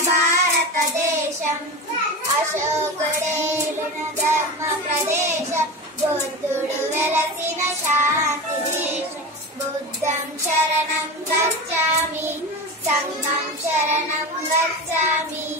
భారతదేశం. అశోకుడేలిన ధర్మ ప్రదేశం. బుద్ధుడు వెలసిన శాంతి దేశం. బుద్ధం శరణం గచ్చామి సంగం శరణం గచ్చామి.